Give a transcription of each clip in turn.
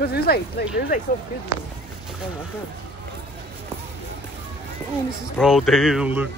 Cause there's like, like there's like 12 kids. Oh my god. Oh, this is Bro, damn, look.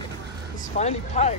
it's finally packed.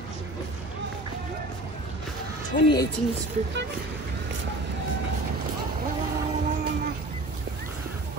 2018 spirit.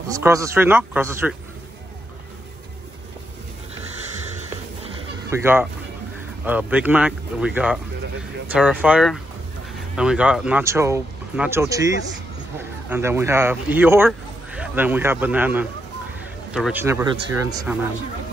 Let's cross the street now. Cross the street. We got a Big Mac. We got Terrifier. Then we got nacho nacho cheese. And then we have Eeyore. Then we have banana. The rich neighborhoods here in Santa Ana.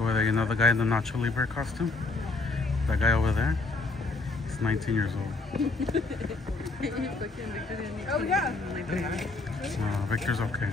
Over there, another guy in the Nacho Libre costume. That guy over there, he's 19 years old. Oh yeah. Uh, Victor's okay.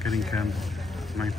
Carincando. Mike.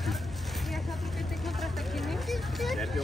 E tem. aqui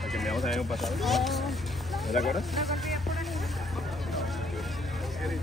que cambiamos também no pasado. Era agora? Agora ia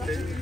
aqui.